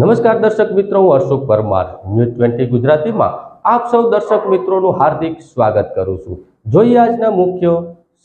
નમસ્કાર દર્શક મિત્રો, હું અશોક પરમાર. ન્યૂઝ ટ્વેન્ટી ગુજરાતીમાં આપ સૌ દર્શક મિત્રોનું હાર્દિક સ્વાગત કરું છું. જોઈએ આજના મુખ્ય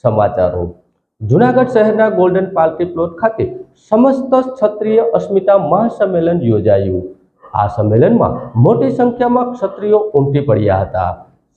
સમાચારો. જુનાગઢ શહેરના ગોલ્ડન પાર્ટી પ્લોટ ખાતે સમસ્ત ક્ષત્રિય અસ્મિતા મહાસંમેલન યોજાયું. આ સંમેલનમાં મોટી સંખ્યામાં ક્ષત્રિયો ઉમટી પડ્યા હતા.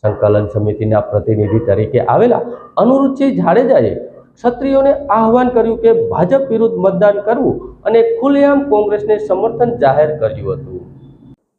સંકલન સમિતિના પ્રતિનિધિ તરીકે આવેલા અનુરુચિ જાડેજાએ ક્ષત્રિયોને આહવાન કર્યું કે ભાજપ વિરુદ્ધ મતદાન કરવું અને ખુલ્લેઆમ કોંગ્રેસને સમર્થન જાહેર કર્યું હતું.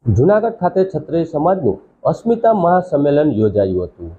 જુનાગઢ ખાતે ક્ષત્રિય સમાજનું અસ્મિતા મહાસંમેલન યોજાયું હતું.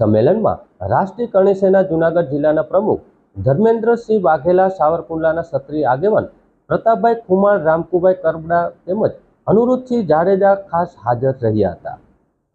સંમેલનમાં રાષ્ટ્રીય કરણી સેના જુનાગઢ જિલ્લાના પ્રમુખ ધર્મેન્દ્રસિંહ વાઘેલા, સાવરકુંડલાના ક્ષત્રિય આગેવાન પ્રતાપભાઈ કુમાર રામકુભાઈ કરબડા તેમજ અનુરુદ્ધસિંહ જાડેજા ખાસ હાજર રહ્યા હતા.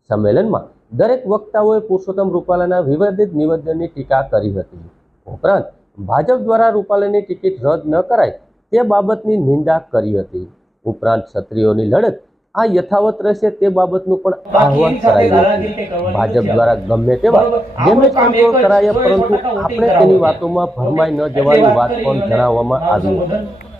સંમેલનમાં દરેક વક્તાઓએ પુરુષોત્તમ રૂપાલાના વિવાદિત નિવેદનની ટીકા કરી હતી. ઉપરાંત ભાજપ દ્વારા રૂપાલાની ટિકિટ રદ ન કરાય તે બાબતની નિંદા કરી હતી. ઉપરાંત ક્ષત્રિયોની લડત આ યથાવત રહેશે તે બાબતનું પણ આહવાન કરાયું હતું. ભાજપ દ્વારા ગમે તેવા ગમે કંટ્રોલ કરાયા પરંતુ આપણે તેની વાતોમાં ભરમાઈ ન જવાની વાત પણ જણાવવામાં આવી હતી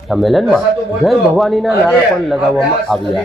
સંમેલનમાં જય ભવાનીના નારા પણ લગાવવામાં આવ્યા.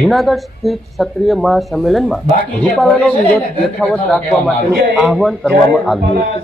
જૂનાગઢ સ્થિત ક્ષત્રિય મહાસંમેલનમાં રૂપાલાનો વિરોધ યથાવત રાખવા માટેનું આહવાન કરવામાં આવ્યું હતું.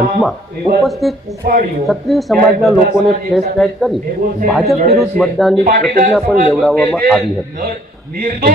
અંતમાં ઉપસ્થિત ક્ષત્રિય સમાજના લોકોને ફ્લેશ લાઇટ કરી ભાજપ વિરુદ્ધ મતદાનની પ્રતિજ્ઞા પણ લેવડાવવામાં આવી હતી.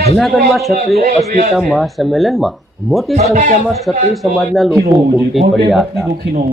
જુનાગઢમાં ક્ષત્રિય અસ્મિતા મહાસંમેલનમાં મોટી સંખ્યામાં ક્ષત્રિય સમાજના લોકો ઉમટી પડ્યા હતા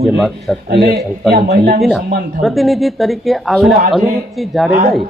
જેમાં ક્ષત્રિય સંકલન સમિતિના પ્રતિનિધિ તરીકે આવેલા અનુરૂપસિંહ જાડેજાએ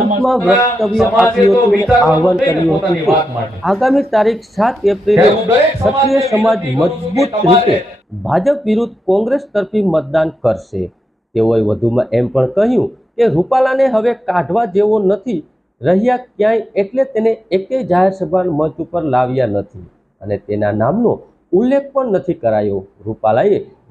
અંતમાં વક્તવ્ય આપ્યું હતું અને આહવાન કર્યું હતું કે આગામી તારીખ સાત એપ્રિલે ક્ષત્રિય સમાજ મજબૂત રીતે ભાજપ વિરુદ્ધ કોંગ્રેસ તરફી મતદાન કરશે. તેઓએ વધુમાં એમ પણ કહ્યું કે રૂપાલાને હવે કાઢવા જેવો નથી રહ્યા ક્યાંય એટલે તેને એકેય જાહેર સભા મંચ ઉપર લાવ્યા નથી. અને તેના નામનો ઉલ્લેખ પણ નથી કરાયો. રૂપાલાએ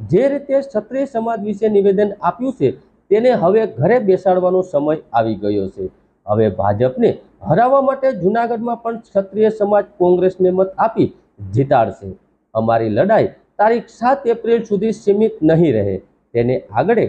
જે રીતે ક્ષત્રિય સમાજ વિશે નિવેદન આપ્યું છે, તેને હવે ઘરે બેસાડવાનો સમય આવી ગયો છે. હવે ભાજપને હરાવવા માટે જૂનાગઢમાં પણ ક્ષત્રિય સમાજ કોંગ્રેસને મત આપી જીતાડશે. અમારી લડાઈ તારીખ સાત એપ્રિલ સુધી સીમિત નહીં રહે. તેને આગળ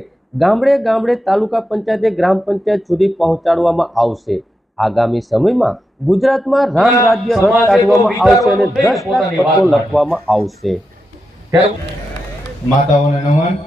ગામડે ગામડે તાલુકા પંચાયતે ગ્રામ પંચાયત સુધી પહોંચાડવામાં આવશે. આગામી સમયમાં ગુજરાતમાં રામ રાજ્ય રદ કાઢવામાં આવશે અને દસ લાખ પત્રો લખવામાં આવશે. માતાઓને નમન.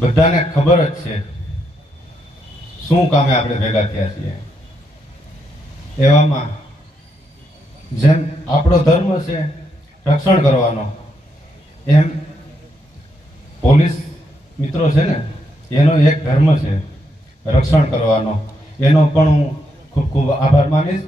બધાને ખબર જ છે શું કામે આપણે ભેગા થયા છીએ. એવામાં જેમ આપણો ધર્મ છે રક્ષણ કરવાનો એમ પોલીસ મિત્રો છે ને એનો એક ધર્મ છે, રક્ષણ કરવાનો. એનો પણ હું ખૂબ ખૂબ આભાર માનીશ.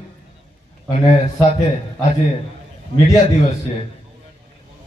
અને સાથે આજે મીડિયા દિવસ છે.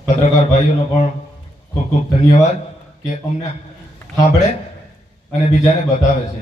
પત્રકાર ભાઈઓનો પણ ખૂબ ખૂબ ધન્યવાદ કે અમને સાંભળે અને બીજાને બતાવે છે.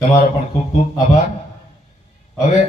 તમારો પણ ખૂબ ખૂબ આભાર. હવે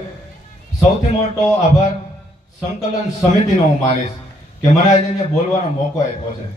સૌથી મોટો આભાર સંકલન સમિતિનો હું માનીશ કે મને આજે બોલવાનો મોકો આપ્યો છે.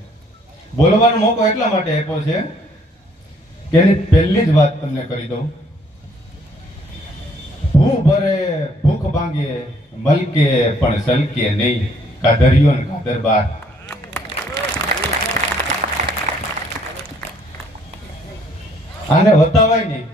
બોલવાનો મોકો એટલા માટે આપ્યો છે એની પહેલી જ વાત તમને કરી દઉં. ભૂ ભરે, ભૂખ ભાંગે, મલકે પણ સલકે નહીં. કાધરિયો ને કાધર બાર. આને વતાવાય નહીં.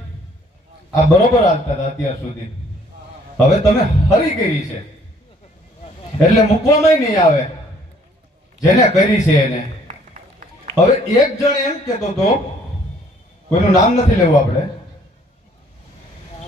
આ બરોબર હાલતા હતા અત્યાર સુધી. હવે તમે હરી કરી છે. એટલે મૂકવામાં નહીં આવે. જેને કરી છે એને. હવે એક જણ એમ કેતો તો કોઈનું નામ નથી લેવું આપણે.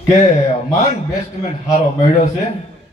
કે માન બેસ્ટમેન હારો મળ્યો છે,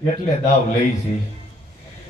એટલે દાવ લઈ છે.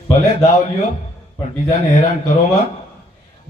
ભલે દાવ લ્યો, પણ બીજાને હેરાન કરોમાં.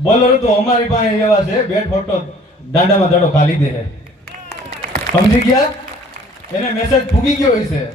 બોલર તો અમારી પાસે એવા છે, બેટ ફોટો દાંડામાં દડો ખાલી દે. સમજી ગયા? એને મેસેજ ફૂગી ગયો હશે.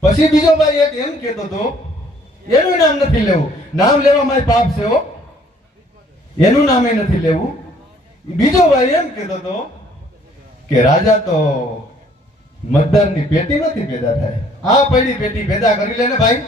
પછી બીજો ભાઈ એક એમ કહેતો તો એનું નામ નથી લેવું. નામ લેવામાં પાપ છે એનું નામે નથી લેવું. બીજો ભાઈ એમ કહેતો તો કે રાજા તો મતદારની પેટી નથી પેદા થાય. આ પડી પેટી પેદા કરી લે ને ભાઈ.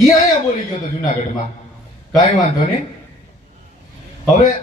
ઈ અહીંયા બોલી ગયો તો જુનાગઢમાં. કાઈ વાંધો નહીં. હવે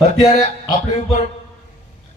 અત્યારે આપણી ઉપર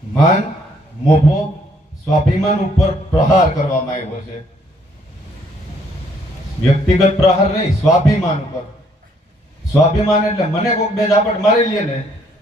માન, મોભો, સ્વાભિમાન ઉપર પ્રહાર કરવામાં આવ્યો છે. વ્યક્તિગત પ્રહાર નહીં સ્વાભિમાન ઉપર સ્વાભિમાન એટલે મને કોઈક બે ઝાપટ મારી લે ને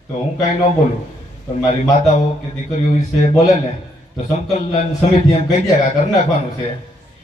તો હું કાંઈ ન બોલું. પણ મારી માતાઓ કે દીકરીઓ વિશે બોલે ને તો સંકલન સમિતિ એમ કહી દે કે આ કરી નાખવાનું છે.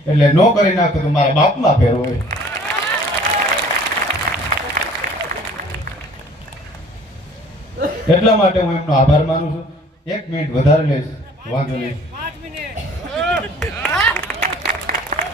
એટલે ન કરી નાખો તો મારા બાપમાં ફેર હોય. એટલા માટે હું એમનો આભાર માનું છું. એક મિનિટ વધારે લઈશ. વાંધો નહીં.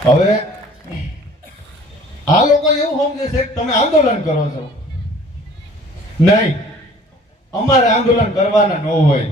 હવે આ લોકો એવું સમજે છે કે તમે આંદોલન કરો છો. નહીં. અમારે આંદોલન કરવાના ન હોય.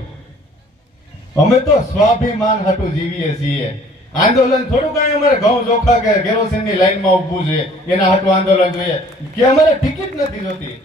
અમે તો સ્વાભિમાન હાટું જીવીએ છીએ. આંદોલન થોડું કાંઈ અમારે ઘઉં ચોખા કે કેરોસીનની લાઈનમાં ઊભું છે, એના હાટું આંદોલન જોઈએ. કે અમારે ટિકિટ નથી જોતી.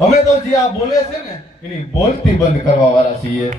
અમે તો જે આ બોલે છે ને, એની બોલતી બંધ કરવા વાળા છીએ.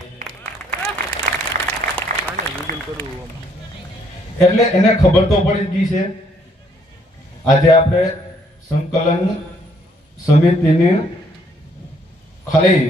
એટલે એને ખબર તો પડી ગઈ છે. આજે આપણે સંકલન સમિતિની ખાલી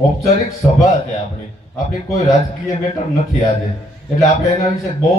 ઔપચારિક સભા છે આપણી. આપણી કોઈ રાજકીય મેટર નથી આજે. એટલે આપણે એના વિશે બહુ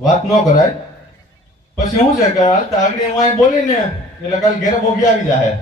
વાત ન કરાય. પછી શું છે કે હાલતા આગળ હું અહીં બોલીને એટલે કાલ ઘેરે ભોગી આવી જાય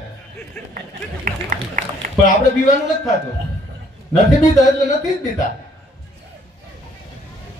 પણ આપણે પીવાનું નથી થતું. નથી પીતા એટલે નથી જ પીતા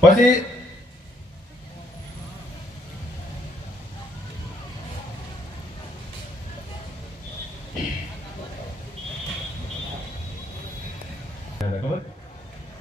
પછી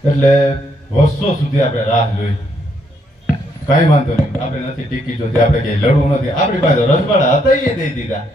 એટલે વર્ષો સુધી આપણે રાહ જોઈ. કઈ વાંધો નહીં. આપણે નથી ટીકી જોતી, આપણે ક્યાંય લડવું નથી. આપણી પાસે રજવાડા હતા એ દઈ દીધા.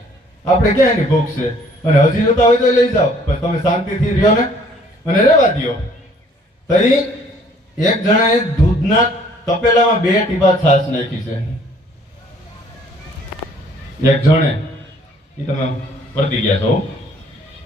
આપણે ક્યાં એની ભૂખ છે અને હજી જોતા હોય તો લઈ જાઓ. પણ તમે શાંતિથી રહ્યો ને અને રહેવા દ્યો. તઈ એક જણાએ દૂધના તપેલામાં બે ટીપા છાશ નાખી છે. એક જણે એ તમે પરતી ગયા છો.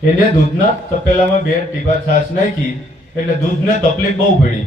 એને દૂધના તપેલામાં બે ટીપા છાશ નાખી એટલે દૂધને તકલીફ બહુ પડી.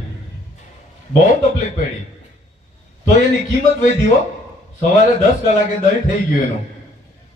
બહુ તકલીફ પડી. તો એની કિંમત વધી હો. સવારે દસ કલાકે દહીં થઈ ગયું એનું.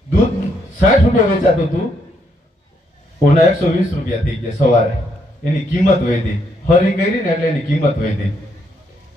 દૂધ સાઠ રૂપિયા વેચાતું હતું. ઓના એકસો વીસ રૂપિયા થઈ ગયા સવારે. એની કિંમત વધી. હરી કરી ને એટલે એની કિંમત વધી.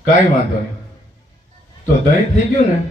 કાંઈ વાંધો નહીં. તો દહીં થઈ ગયું ને.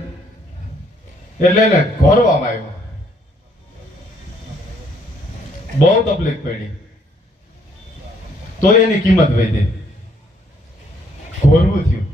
એટલે એને ઘોરવામાં આવ્યો. બહુ તકલીફ પડી. તો એની કિંમત વધી. ઘોરવું થયું.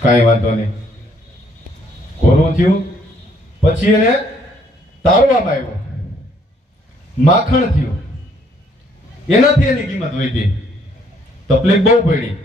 કાંઈ વાંધો નહીં. ઘોરવું થયું. પછી એને તારવામાં આવ્યો. માખણ થયું. એનાથી એની કિંમત વધી. તકલીફ બહુ પડી.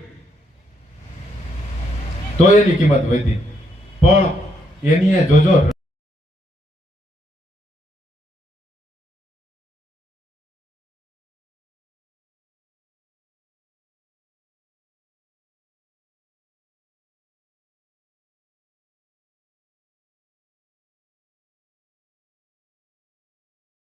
તો એની કિંમત વધી. પણ એની એ જોજો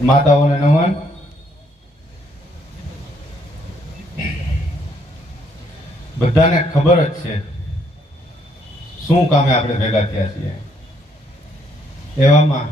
માતાઓને નમન બધાને ખબર જ છે શું કામે આપણે ભેગા થયા છીએ. એવામાં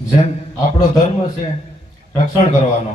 જેમ આપણો ધર્મ છે રક્ષણ કરવાનો,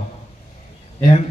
એમ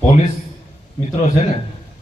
પોલીસ મિત્રો છે ને,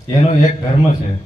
એનો એક ધર્મ છે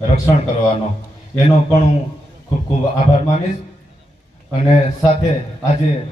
રક્ષણ કરવાનો. એનો પણ હું ખૂબ ખૂબ આભાર માનીશ. અને સાથે આજે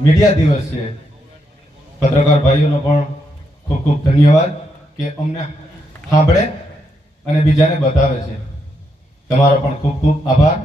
મીડિયા દિવસ છે. પત્રકાર ભાઈઓનો પણ ખૂબ ખૂબ ધન્યવાદ કે અમને સાંભળે અને બીજાને બતાવે છે. તમારો પણ ખૂબ ખૂબ આભાર.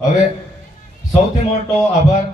હવે સૌથી મોટો આભાર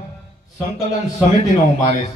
સંકલન સમિતિનો હું માનીશ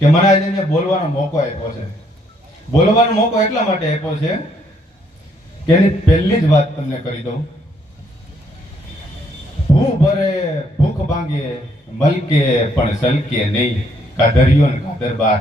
કે મને આજે બોલવાનો મોકો આપ્યો છે. બોલવાનો મોકો એટલા માટે આપ્યો છે કે એની પહેલી જ વાત તમને કરી દઉં. ભૂ ભરે ભૂખ ભાંગે, મલકે પણ સલકે નહીં. કાદરિયો ને કાદરબાર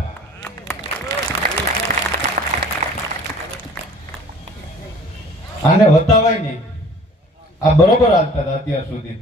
આને વતાવાય નહીં. આ બરોબર હાલતા હતા અત્યાર સુધી.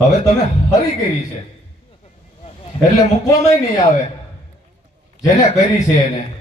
હવે તમે હરી કરી છે. એટલે મૂકવામાં નહીં આવે. જેને કરી છે એને.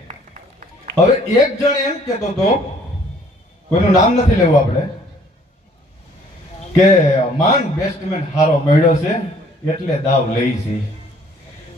હવે એક જણ એમ કેતો તો કોઈનું નામ નથી લેવું આપણે. કે માન બેસ્ટમેન હારો મળ્યો છે, એટલે દાવ લઈ છે.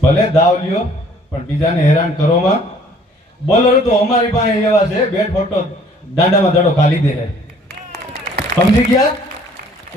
ભલે દાવ લ્યો, પણ બીજાને હેરાન કરોમાં બોલર તો અમારી પાસે એવા છે બેટ ફોટો દાંડામાં દડો ખાલી દે. સમજી ગયા?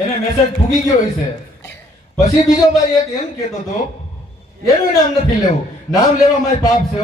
એને મેસેજ ભૂગી ગયો હશે. પછી બીજો ભાઈ એક એમ કહેતો તો એનું નામ નથી લેવું. નામ લેવામાં પાપ છે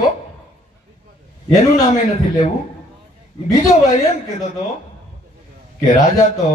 એનું નામે નથી લેવું. બીજો ભાઈ એમ કહેતો તો કે રાજા તો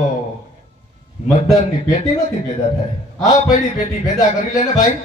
મતદારની પેટી નથી પેદા થાય. આ પડી પેટી પેદા કરી લે ને ભાઈ.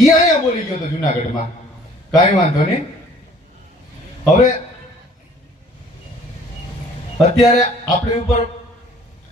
ઈ અહીંયા બોલી ગયો તો જુનાગઢમાં. કઈ વાંધો નહીં. હવે અત્યારે આપણી ઉપર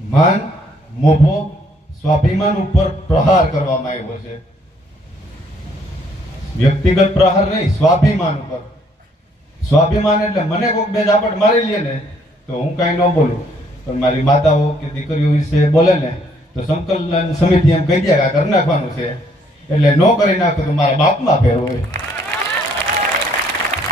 માન, મોભો, સ્વાભિમાન ઉપર પ્રહાર કરવામાં આવ્યો છે. વ્યક્તિગત પ્રહાર નહીં, સ્વાભિમાન ઉપર. સ્વાભિમાન એટલે મને કોઈક બે ઝાપટ મારી લે ને તો હું કાંઈ ન બોલું, પણ મારી માતાઓ કે દીકરીઓ વિશે બોલે ને, તો સંકલન સમિતિ એમ કહી દે આ કરી નાખવાનું છે. એટલે ન કરી નાખો તો મારા બાપમાં ફેર હોય.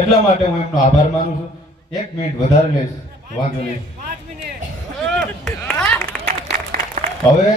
એટલા માટે હું એમનો આભાર માનું છું. એક મિનિટ વધારે લઈશ વાંધો નહીં. હવે,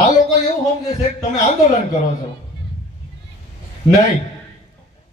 આ લોકો એવું સમજે છે તમે આંદોલન કરો છો. નહીં.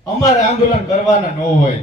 અમારે આંદોલન કરવાના ન હોય.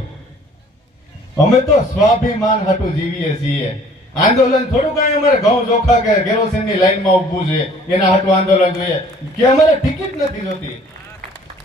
અમે તો સ્વાભિમાન હાટું જીવીએ છીએ. આંદોલન થોડું કાંઈ અમારે ઘઉં ચોખા કે કેરોસીનની લાઈનમાં ઊભું છે, એના હાટું આંદોલન જોઈએ. કે અમારે ટિકિટ નથી જોતી.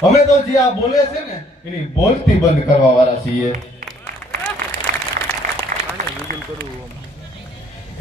અમે તો જે આ બોલે છે ને, એની બોલતી બંધ કરવા વાળા છીએ.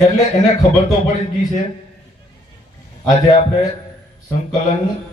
એટલે એને ખબર તો પડી ગઈ છે. આજે આપણે સંકલન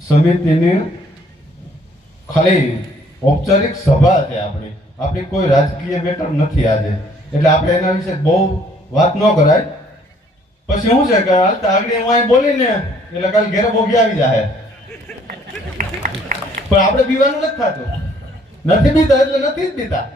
સમિતિની ખાલી ઔપચારિક સભા છે આપણી. આપણી કોઈ રાજકીય મેટર નથી આજે. એટલે આપણે એના વિશે બહુ વાત ન કરાય. પછી શું છે કે હાલતા આગળ હું અહીં બોલીને એટલે કાલ ઘેરે ભોગી આવી જાય પણ આપણે પીવાનું નથી થતું. નથી પીતા એટલે નથી જ પીતા.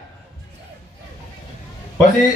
પછી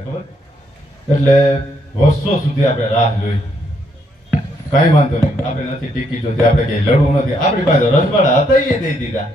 ખબર? એટલે વર્ષો સુધી આપણે રાહ જોઈ. કાંઈ વાંધો નહીં. આપણે નથી ટીકી જોતી, આપણે ક્યાંય લડવું નથી. આપણી પાસે રજવાડા હતા એ દઈ દીધા.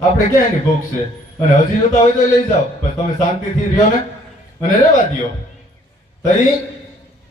આપણે ક્યાં એની ભૂખ અને હજી જોતા હોય તો લઈ જાઓ. પણ તમે શાંતિથી રહ્યો ને અને રહેવા દ્યો. તઈ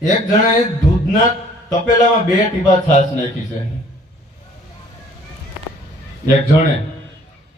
એક જણાએ દૂધના તપેલામાં બે ટીપા છાશ નાખી છે. એક જણે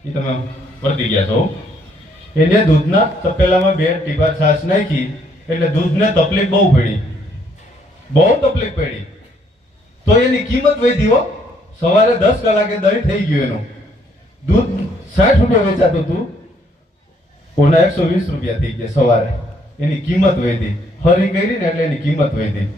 એ તમે પરતી ગયા છો. એને દૂધના તપેલામાં બે ટીપા છાશ નાખી એટલે દૂધને તકલીફ બહુ પડી. બહુ તકલીફ પડી. તો એની કિંમત વધી હો. સવારે દસ કલાકે દહીં થઈ ગયું એનું. દૂધ સાઠ રૂપિયા વેચાતું હતું. ઓના એકસો વીસ રૂપિયા થઈ ગયા સવારે. એની કિંમત વધી. હરી કરી ને એટલે એની કિંમત વધી.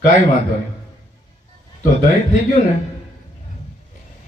કાંઈ વાંધો નહીં. તો દહીં થઈ ગયું ને.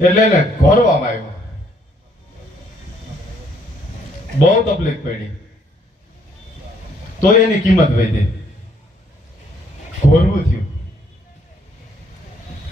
એટલે એને ઘોરવામાં આવ્યો. બહુ તકલીફ પડી. તો એની કિંમત વધી. ઘોરવું થયું.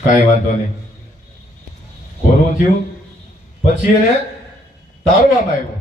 કાંઈ વાંધો નહીં. ઘોરવું થયું. પછી એને તારવામાં આવ્યો.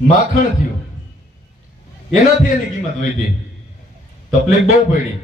માખણ થયું. એનાથી એની કિંમત વધી. તકલીફ બહુ પડી.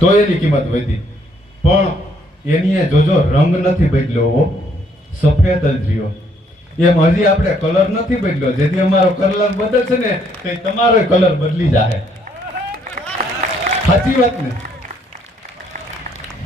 તો એની કિંમત વધી. પણ એની જોજો રંગ નથી બદલ્યો. સફેદ જ રહ્યો. એમ હજી આપણે કલર નથી બદલ્યો. જેથી અમારો કલર બદલશે ને, તે તમારો કલર બદલી જાય સાચી વાત ને?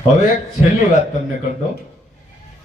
હવે એક છેલ્લી વાત તમને કરી દઉં.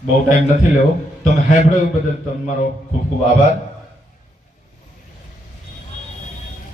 બહુ ટાઈમ નથી લેવો. તમે સાંભળ્યું બદલ તમારો ખૂબ ખૂબ આભાર.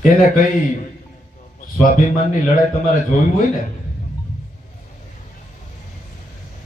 એને કઈ સ્વાભિમાનની લડાઈ તમારે જોવી હોય ને,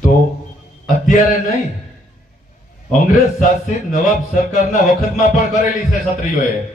તો અત્યારે નહીં. અંગ્રેજ શાસિત નવાબ સરકારના વખતમાં પણ કરેલી છે ક્ષત્રિયોએ.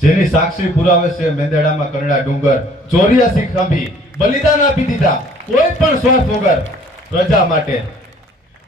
જેની સાક્ષી પુરાવે છે મેંદેડામાં કરડા ડુંગર. ચોર્યાસી ખાંભી. બલિદાન આપી દીધા. કોઈ પણ સ્વાર્થ વગર પ્રજા માટે.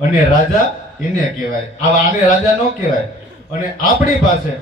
અને રાજા એને કહેવાય. આવા આને રાજા ન કહેવાય. અને આપણી પાસે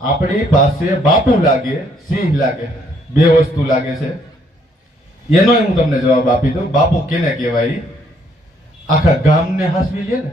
આપણી પાસે બાપુ લાગે, સિંહ લાગે, બે વસ્તુ લાગે છે. એનો હું તમને જવાબ આપી દઉં. બાપુ કેને કહેવાય? આખા ગામને હાસવી લે ને?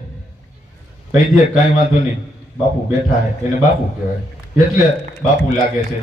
કહી દે, કાંઈ વાંધો નહીં. બાપુ બેઠા હે એને બાપુ કહેવાય. એટલે બાપુ લાગે છે.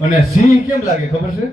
અને સિંહ કેમ લાગે ખબર છે?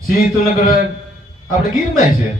સિંહ તો નગર આપણે ગીરમાં છે.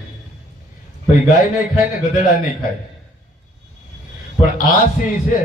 ભાઈ ગાય નહીં ખાય ને ગધેડા નહીં ખાય. પણ આ સિંહ છે,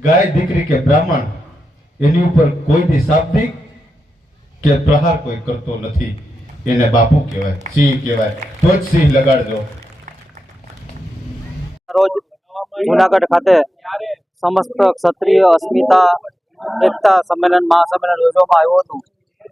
ગાય દીકરી કે બ્રાહ્મણ, એની ઉપર કોઈ બી શાબ્દિક કે પ્રહાર કોઈ કરતો નથી. એને બાપુ કહેવાય, સિંહ કહેવાય. તો જ સિંહ લગાડજો. રોજ જુનાગઢ ખાતે સમસ્ત ક્ષત્રિય, અસ્મિતા, એકતા સંમેલન, મહાસંમેલન યોજવામાં આવ્યું હતું.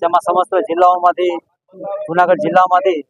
જેમાં સમસ્ત જિલ્લાઓમાંથી, જુનાગઢ જિલ્લામાંથી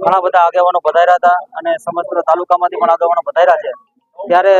ઘણા બધા આગેવાનો પધાર્યા હતા અને સમસ્ત તાલુકામાંથી પણ આગેવાનો પધાર્યા છે. ત્યારે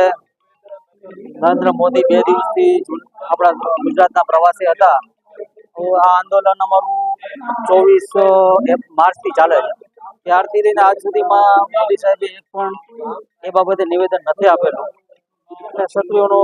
નરેન્દ્ર મોદી બે દિવસથી આપણા ગુજરાતના પ્રવાસી હતા. તો આ આંદોલન અમારું ચોવીસ માર્ચથી ચાલે છે. ત્યારથી લઈને આજ સુધીમાં મોદી સાહેબે એક પણ એ બાબતે નિવેદન નથી આપેલું. એટલે ક્ષત્રિયોનો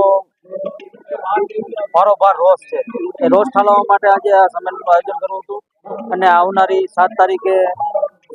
ભારોભાર રોષ છે. એ રોષ ઠાલવવા માટે આજે આ સંમેલનનું આયોજન કરવું હતું. અને આવનારી સાત તારીખે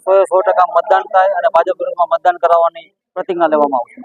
સો સો ટકા મતદાન થાય અને ભાજપ વિરુદ્ધમાં મતદાન કરાવવાની પ્રતિજ્ઞા લેવામાં આવશે.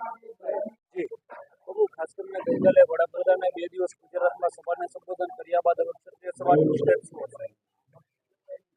ખાસ કરીને ગઈકાલે વડાપ્રધાને બે દિવસ ગુજરાતમાં સભાને સંબોધન કર્યા બાદ ક્ષત્રિય સમાજનું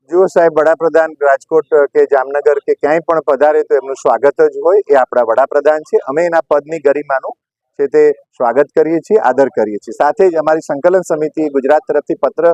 જુઓ સાહેબ વડાપ્રધાન રાજકોટ કે જામનગર કે ક્યાંય પણ પધારે તો એમનું સ્વાગત જ હોય, એ આપણા વડાપ્રધાન છે. અમે એના પદની ગરિમાનું છે તે સ્વાગત કરીએ છીએ, આદર કરીએ છીએ. સાથે જ અમારી સંકલન સમિતિ ગુજરાત તરફથી પત્ર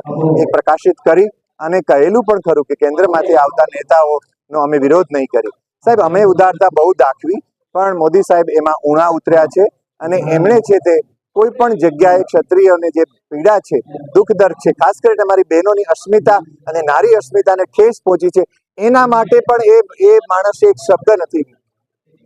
એ પ્રકાશિત કરી અને કહેલું પણ ખરું કે કેન્દ્રમાંથી આવતા નેતાઓનો અમે વિરોધ નહીં કરી. સાહેબ, અમે ઉદારતા બહુ દાખવી, પણ મોદી સાહેબ એમાં ઉણા ઉતર્યા છે અને એમણે છે તે કોઈ પણ જગ્યાએ ક્ષત્રિયોને જે પીડા છે, દુઃખ છે. ખાસ કરીને મારી બહેનોની અસ્મિતા અને નારી અસ્મિતાને ઠેસ પહોંચી છે. એના માટે પણ એ એ માણસે એક શબ્દ નથી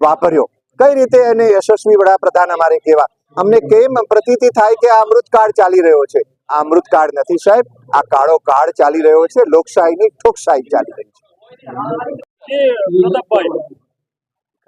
વાપર્યો. કઈ રીતે એને યશસ્વી વડાપ્રધાન અમારે કહેવા? અમને કેમ પ્રતીતિ થાય કે આ અમૃતકાળ ચાલી રહ્યો છે? આ અમૃતકાળ નથી સાહેબ, આ કાળો કાળ ચાલી રહ્યો છે. લોકશાહીની ઠોકશાહી ચાલી રહી છે.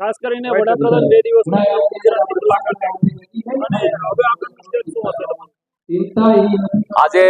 ખાસ કરીને વડાપ્રધાન બે દિવસ આજે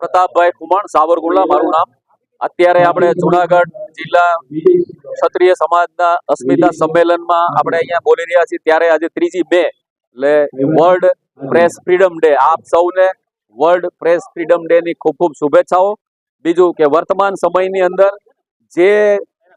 પ્રતાપભાઈ કુમાર સાવરકુંડલા, મારું નામ. અત્યારે આપણે જુનાગઢ જિલ્લા ક્ષત્રિય સમાજના અસ્મિતા સંમેલનમાં આપણે અહીંયા બોલી રહ્યા છીએ. ત્યારે આજે ત્રીજી મે, એટલે વર્લ્ડ પ્રેસ ફ્રીડમ ડે આપ સૌને વર્લ્ડ પ્રેસ ફ્રીડમ ડે ની ખૂબ ખૂબ શુભેચ્છાઓ. બીજું કે વર્તમાન સમયની અંદર જે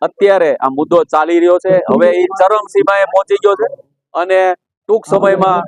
અત્યારે આ મુદ્દો ચાલી રહ્યો છે, હવે એ ચરમ સીમાએ પહોંચી ગયો છે. અને ટૂંક સમયમાં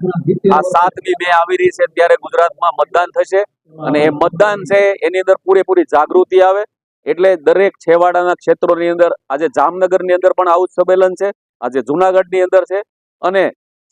આ સાતમી મે આવી રહી છે ત્યારે ગુજરાતમાં મતદાન થશે અને એ મતદાન છે એની અંદર પૂરેપૂરી જાગૃતિ આવે. એટલે દરેક છેવાડાના ક્ષેત્રોની અંદર આજે જામનગરની અંદર પણ આવું સંમેલન છે આજે જુનાગઢની અંદર છે અને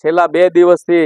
છેલ્લા બે દિવસથી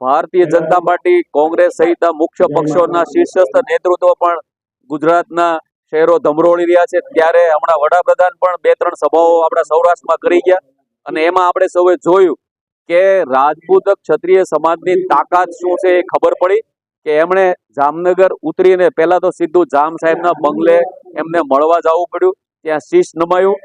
ભારતીય જનતા પાર્ટી કોંગ્રેસ સહિત મુખ્ય પક્ષોના શીર્ષસ્થ નેતૃત્વ પણ ગુજરાતના શહેરો ધમરોળી રહ્યા છે. ત્યારે હમણાં વડાપ્રધાન પણ બે ત્રણ સભાઓ આપણા સૌરાષ્ટ્રમાં કરી ગયા અને એમાં આપણે સૌએ જોયું કે રાજપૂત ક્ષત્રિય સમાજની તાકાત શું છે એ ખબર પડી કે એમણે જામનગર ઉતરીને પહેલા તો સીધું જામ સાહેબના બંગલે એમને મળવા જવું પડ્યું, ત્યાં શીશ નમાયું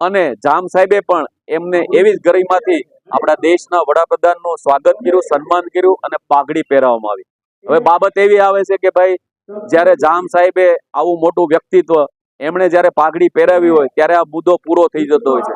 અને જામ સાહેબે પણ એમને એવી જ ગરીમાંથી આપણા દેશના વડાપ્રધાનનું સ્વાગત કર્યું, સન્માન કર્યું અને પાઘડી પહેરાવવામાં આવી. હવે બાબત એવી આવે છે કે ભાઈ, જ્યારે જામ સાહેબે આવું મોટું વ્યક્તિત્વ એમણે જયારે પાઘડી પહેરાવી હોય, ત્યારે આ મુદ્દો પૂરો થઈ જતો હોય છે.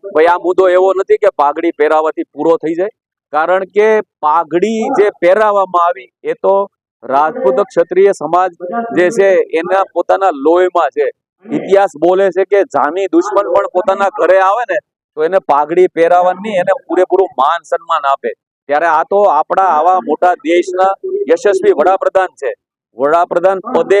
ભાઈ, આ મુદ્દો એવો નથી કે પાઘડી પહેરાવાથી પૂરો થઈ જાય. કારણ કે પાઘડી જે પહેરાવવામાં આવી, એ તો રાજપૂત ક્ષત્રિય સમાજ જે છે, એના પોતાના લોહીમાં છે. ઇતિહાસ બોલે છે કે જાની દુશ્મન પણ પોતાના ઘરે આવે ને, તો એને પાઘડી પહેરાવાની એને પૂરેપૂરું માન સન્માન આપે. ત્યારે આ તો આપણા આવા મોટા દેશના યશસ્વી વડાપ્રધાન છે. વડાપ્રધાન પદે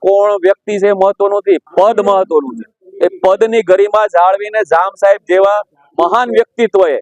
કોણ વ્યક્તિ છે મહત્વનું નથી? પદ મહત્વનું છે. એ પદની ગરિમા જાળવીને જામ સાહેબ જેવા મહાન વ્યક્તિત્વએ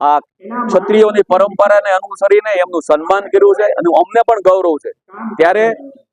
આ ક્ષત્રિયોની પરંપરાને અનુસરીને એમનું સન્માન કર્યું છે અને અમને પણ ગૌરવ છે. ત્યારે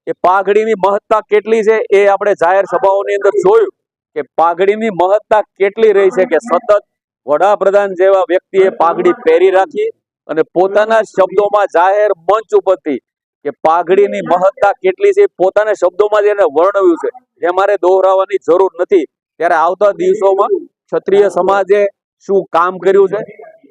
એ પાઘડીની મહત્તા કેટલી છે એ આપણે જાહેર સભાઓની અંદર જોયું કે પાઘડીની મહત્તા કેટલી રહી છે કે સતત વડાપ્રધાન જેવા વ્યક્તિએ પાઘડી પહેરી રાખી અને પોતાના શબ્દોમાં જાહેર મંચ ઉપરથી કે પાઘડીની મહત્તા કેટલી છે પોતાના શબ્દોમાં જ એને વર્ણવ્યું છે. જે મારે દોહરાવવાની જરૂર નથી. ત્યારે આવતા દિવસોમાં ક્ષત્રિય સમાજે શું કામ કર્યું છે?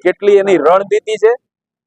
કેટલી એની રણનીતિ છે?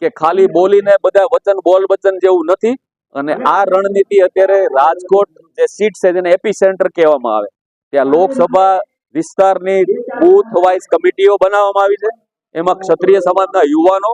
કે ખાલી બોલીને બધા વચન બોલ વચન જેવું નથી. અને આ રણનીતિ અત્યારે રાજકોટ જે સીટ છે જેને એપી સેન્ટર કહેવામાં આવે. ત્યાં લોકસભા વિસ્તારની બુથ વાઇઝ કમિટીઓ બનાવવામાં આવી છે. એમાં ક્ષત્રિય સમાજના યુવાનો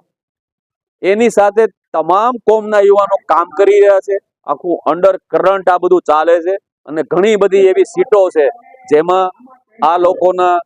એની સાથે તમામ કોમના યુવાનો કામ કરી રહ્યા છે. આખું અંડર કરંટ આ બધું ચાલે છે અને ઘણી બધી એવી સીટો છે જેમાં આ લોકોના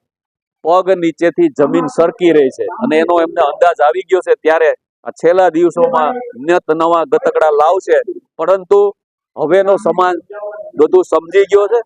પગ નીચેથી જમીન સરકી રહી છે. અને એનો એમને અંદાજ આવી ગયો છે ત્યારે આ છેલ્લા દિવસોમાં નત નવા ગતકડા લાવશે. પરંતુ હવેનો સમાજ બધું સમજી ગયો છે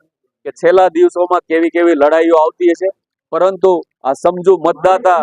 કે છેલ્લા દિવસોમાં કેવી કેવી લડાઈઓ આવતી હશે. પરંતુ આ સમજુ મતદાતા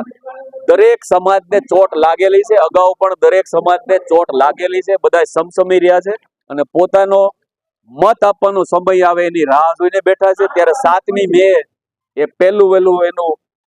દરેક સમાજને ચોટ લાગેલી છે. અગાઉ પણ દરેક સમાજને ચોટ લાગેલી છે. બધા સમસમી રહ્યા છે અને પોતાનો મત આપવાનો સમય આવે એની રાહ જોઈને બેઠા છે. ત્યારે સાતમી મે એ પહેલું વહેલું એનું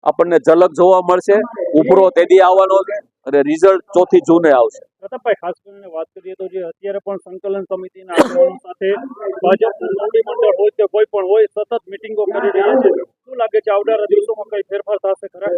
આપણને ઝલક જોવા મળશે. ઉભરો તેદી આવવાનો છે અને રિઝલ્ટ ચોથી જૂને આવશે. પ્રતાપભાઈ, ખાસ કરીને વાત કરીએ તો જે અત્યારે પણ સંકલન સમિતિના આગેવાનો સાથે હોય કે કોઈ પણ હોય, સતત મિટિંગો કરી રહ્યા શું લાગે છે? આવનારા દિવસોમાં કઈ ફેરફાર થશે ખરા?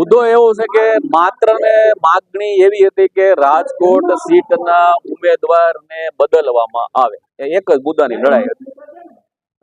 મુદ્દો એવો છે કે માત્ર ને માગણી એવી હતી કે રાજકોટ સીટના ઉમેદવારને બદલવામાં આવે. એક જ મુદ્દાની લડાઈ હતી.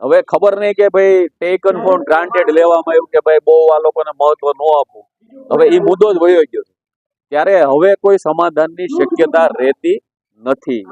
હવે ખબર નહીં કે ભાઈ ટેકન ફોર ગ્રાન્ટેડ લેવામાં આવ્યું કે ભાઈ બહુ આ લોકોને મહત્વ ન આપવું. હવે એ મુદ્દો જ વયો ગયો ત્યારે હવે કોઈ સમાધાનની શક્યતા રહેતી નથી.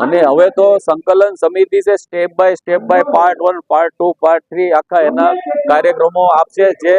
અને હવે તો સંકલન સમિતિ છે step by step by part one part two part three આખા એના કાર્યક્રમો આપશે જે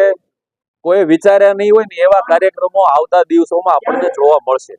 કોઈ વિચાર્યા નહીં હોય ને એવા કાર્યક્રમો આવતા દિવસોમાં આપણને જોવા મળશે.